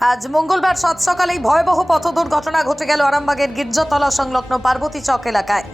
আজ মঙ্গলবার সাত সকালেই ভয়াবহ পথ দুর্ঘটনা ঘটে গেল আরামবাগের গির্জাতলা সংলগ্ন পার্বতী চক এলাকায়।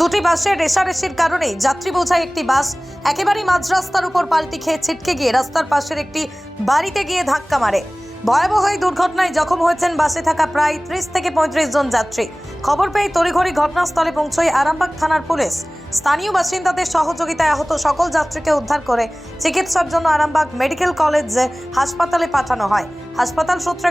দুটি বাসের রেশারেশির কারণে যাত্রী বোঝাই একটি বাস একেবারেই মাঝ রাস্তার উপর পাল্টি খেয়ে ছিটকে গিয়ে রাস্তার পাশের একটি বাড়িতে গিয়ে ধাক্কা মারে। ভয়াবহ এই দুর্ঘটনায় জখম হয়েছেন বাসে থাকা প্রায় ত্রিশ থেকে পঁয়ত্রিশ জন যাত্রী। খবর পেয়ে তড়িঘড়ি ঘটনাস্থলে পৌঁছয় আরামবাগ থানার পুলিশ। স্থানীয় বাসিন্দাদের সহযোগিতায় আহত সকল যাত্রীকে উদ্ধার করে চিকিৎসার জন্য আরামবাগ মেডিকেল কলেজে হাসপাতালে পাঠানো হয়। হাসপাতাল সূত্রে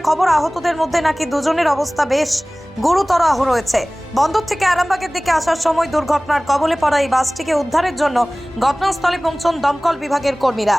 খবর, আহতদের মধ্যে নাকি দুজনের অবস্থা বেশ গুরুতর রয়েছে। বন্দর থেকে আরামবাগের দিকে আসার সময় দুর্ঘটনার কবলে পড়া এই বাসটিকে উদ্ধারের জন্য ঘটনাস্থলে পৌঁছন দমকল বিভাগের কর্মীরা।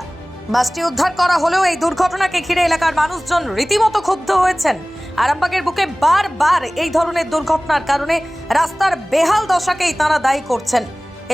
বাসটি উদ্ধার করা হলেও এই দুর্ঘটনাকে ঘিরে এলাকার মানুষজন রীতিমতো ক্ষুব্ধ হয়েছেন। আরামবাগের বুকে বারবার এই ধরনের দুর্ঘটনার কারণে রাস্তার বেহাল দশাকেই তারা দায়ী করছেন।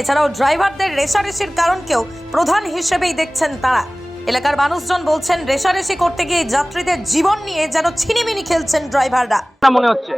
এছাড়াও ড্রাইভারদের রেশারেশির কারণকেও প্রধান হিসেবেই দেখছেন তারা। এলাকার মানুষজন বলছেন রেশারেশি করতে গিয়ে যাত্রীদের জীবন নিয়ে যেন ছিনিমিনি খেলছেন ড্রাইভাররা। মনে হচ্ছে?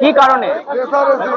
কি কারণে? রেসারেসি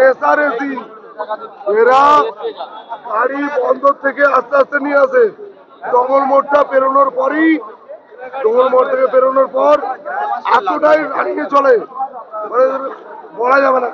রেসারেসি এরা গাড়ি বন্দর থেকে আস্তে আস্তে নিয়ে আসে। ডবল মোড়টা পেরোনোর পরই ডবল মোড় থেকে বেরোনোর পর এতটাই রানিংয়ে চলে। মানে বলা যাবে না।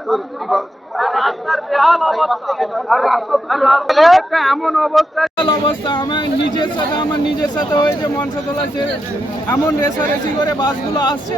এমন অবস্থা অবস্থা। আমার নিজের সাথে আমার নিজের সাথে হয়েছে মনসাতলাতে এমন রেসারেসি করে বাসগুলো আসছে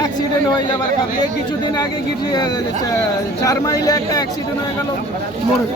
অ্যাক্সিডেন্ট হয়ে যাবার কারণ। কিছুদিন আগে গিয়ে চার মাইলে একটা অ্যাক্সিডেন্ট হয়ে গেল।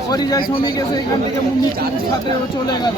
পরিযায়ী শ্রমিক এসে এখান থেকে সাথে চলে গেল।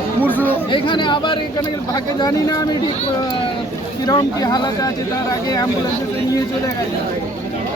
এখানে আবার এখানে ভাগে জানি না আমি ঠিক কিরম কি হালাতে আছে তার আগে অ্যাম্বুলেন্সে নিয়ে চলে গেছে।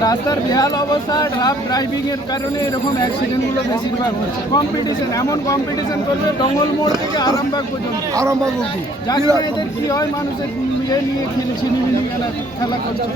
রাস্তার বেহাল অবস্থা ড্রাফ ড্রাইভিং এর কারণে এরকম অ্যাক্সিডেন্টগুলো বেশিরভাগ হচ্ছে। কম্পিটিশন এমন কম্পিটিশন করবে ডঙ্গল মোড় থেকে আরামবাগ পর্যন্ত। আরামবাগ অব্দি জানি না এদের কি হয় মানুষের ইয়ে নিয়ে খেলে ছিনিমিনি খেলা খেলা করছে।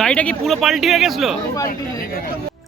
গাড়িটা কি পুরো পাল্টি হয়ে গেছিল?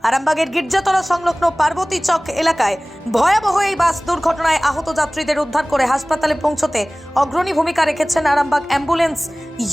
আরামবাগের গির্জাতলা সংলগ্ন পার্বতী চক এলাকায় ভয়াবহ এই বাস দুর্ঘটনায় আহত যাত্রীদের উদ্ধার করে হাসপাতালে পৌঁছতে অগ্রণী ভূমিকা রেখেছেন আরামবাগ অ্যাম্বুলেন্স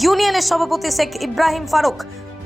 ইউনিয়নের সভাপতি শেখ ইব্রাহিম ফারুক।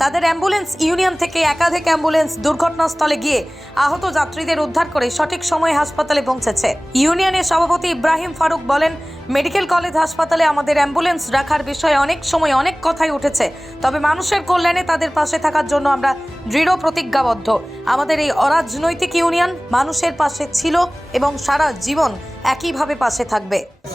তাদের অ্যাম্বুলেন্স ইউনিয়ন থেকে একাধিক অ্যাম্বুলেন্স দুর্ঘটনাস্থলে গিয়ে আহত যাত্রীদের উদ্ধার করে সঠিক সময়ে হাসপাতালে পৌঁছেছে। ইউনিয়নের সভাপতি ইব্রাহিম ফারুক বলেন, মেডিকেল কলেজ হাসপাতালে আমাদের অ্যাম্বুলেন্স রাখার বিষয়ে অনেক সময় অনেক কথাই উঠেছে, তবে মানুষের কল্যাণে তাদের পাশে থাকার জন্য আমরা দৃঢ় প্রতিজ্ঞাবদ্ধ। আমাদের এই অরাজনৈতিক ইউনিয়ন মানুষের পাশে ছিল এবং সারা জীবন একইভাবে পাশে থাকবে।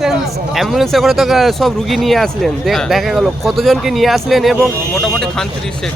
অ্যাম্বুলেন্সে করে তো সব রুগী নিয়ে আসলেন। দে- দেখা গেল কতজনকে নিয়ে আসলেন এবং মোটামুটি খানত্রি শেখ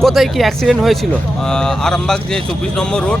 কোথায় কি অ্যাক্সিডেন্ট হয়েছিল? আরামবাগ যে চব্বিশ নম্বর রোড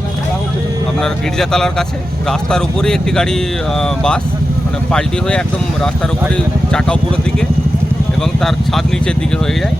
আপনার গির্জাতলার কাছে। রাস্তার উপরেই একটি গাড়ি বাস মানে পাল্টি হয়ে একদম রাস্তার উপরেই চাকা উপরের দিকে এবং তার ছাদ নিচের দিকে হয়ে যায়।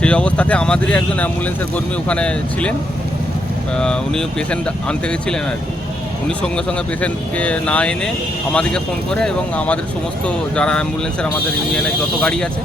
সেই অবস্থাতে আমাদেরই একজন অ্যাম্বুলেন্সের কর্মী ওখানে ছিলেন। উনি পেশেন্ট আনতে গেছিলেন আর কি। উনি সঙ্গে সঙ্গে পেশেন্টকে না এনে আমাদেরকে ফোন করে এবং আমাদের সমস্ত যারা অ্যাম্বুলেন্সের আমাদের ইউনিয়নের যত গাড়ি আছে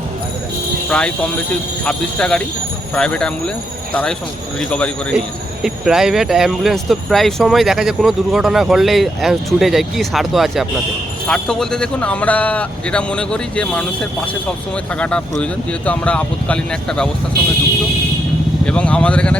প্রায় কম বেশি ছাব্বিশটা গাড়ি প্রাইভেট অ্যাম্বুলেন্স তারাই রিকভারি করে নিয়েছে। এই প্রাইভেট অ্যাম্বুলেন্স তো প্রায় সময় দেখা যায় কোনো দুর্ঘটনা ঘটলেই ছুটে যায়। কি স্বার্থ আছে আপনাদের? স্বার্থ বলতে দেখুন আমরা যেটা মনে করি যে মানুষের পাশে সবসময় থাকাটা প্রয়োজন যেহেতু আমরা আপৎকালীন একটা ব্যবস্থার সঙ্গে যুক্ত এবং আমাদের এখানে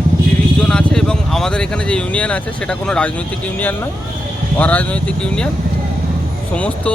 জন আছে এবং আমাদের এখানে যে ইউনিয়ন আছে সেটা কোনো রাজনৈতিক ইউনিয়ন নয় অরাজনৈতিক ইউনিয়ন। সমস্ত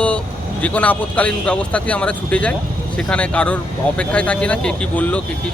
যে কোনো আপৎকালীন ব্যবস্থাতেই আমরা ছুটে যাই। সেখানে কারোর অপেক্ষায় থাকি না কে কী বলল কে কী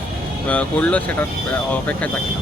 করল সেটার অপেক্ষায় থাকি না।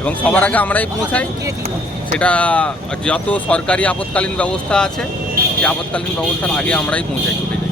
এবং সবার আগে আমরাই পৌঁছাই। সেটা যত সরকারি আপৎকালীন ব্যবস্থা আছে সেই আপৎকালীন ব্যবস্থার আগে আমরাই পৌঁছাই ছুটে যাই।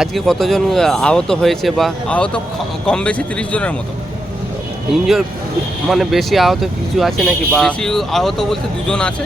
আজকে কতজন আহত হয়েছে বা? আহত কম বেশি তিরিশ জনের মতো। ইনজোর মানে বেশি আহত কিছু আছে নাকি বা বেশি আহত বলতে দুজন আছে।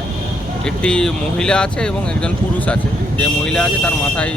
একটি মহিলা আছে এবং একজন পুরুষ আছে। যে মহিলা আছে তার মাথায়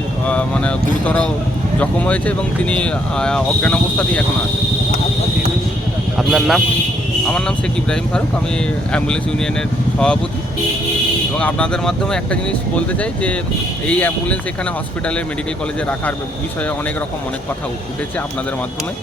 মানে গুরুতর জখম হয়েছে এবং তিনি অজ্ঞান অবস্থাতেই এখন আছে আপনার নাম? আমার নাম শেখ ইব্রাহিম ফারুক। আমি অ্যাম্বুলেন্স ইউনিয়নের সভাপতি। এবং আপনাদের মাধ্যমে একটা জিনিস বলতে চাই যে এই অ্যাম্বুলেন্স এখানে হসপিটালে মেডিকেল কলেজে রাখার বিষয়ে অনেক রকম অনেক কথা উঠেছে আপনাদের মাধ্যমে।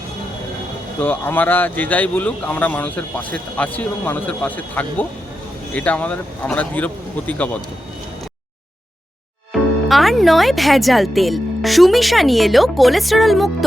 তো আমরা যে যাই বলুক আমরা মানুষের পাশে আছি এবং মানুষের পাশে থাকব। এটা আমাদের আমরা দৃঢ় প্রতিজ্ঞাবদ্ধ। আর নয় ভেজাল তেল। সুমিশা নিয়ে এলো কোলেস্টেরল মুক্ত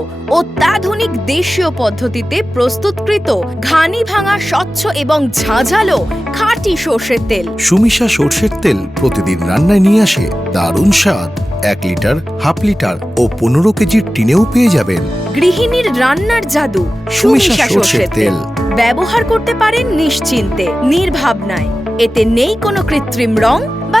অত্যাধুনিক দেশীয় পদ্ধতিতে প্রস্তুতকৃত ঘানি ভাঙা স্বচ্ছ এবং ঝাঁঝালো খাঁটি সর্ষের তেল। সুমিশা সর্ষের তেল প্রতিদিন রান্নায় নিয়ে আসে। দারুণ স্বাদ। এক লিটার হাফ লিটার ও পনেরো কেজির টিনেও পেয়ে যাবেন। গৃহিণীর রান্নার জাদু সুমিশা সর্ষের সর্ষের তেল। ব্যবহার করতে পারেন নিশ্চিন্তে নির্ভাবনায়। এতে নেই কোনো কৃত্রিম রং বা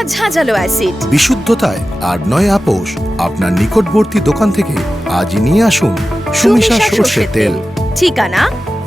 ঝাঁঝালো অ্যাসিড। বিশুদ্ধতায় আর নয় আপোষ। আপনার নিকটবর্তী দোকান থেকে আজই নিয়ে আসুন সুমিশা সর্ষের তেল। ঠিকানা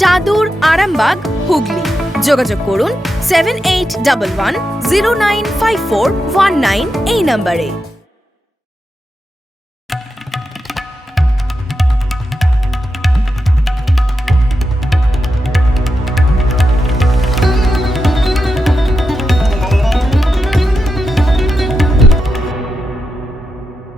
চাদুর আরামবাগ হুগলি। যোগাযোগ করুন seven eight double one zero nine five four one nine এই নম্বরে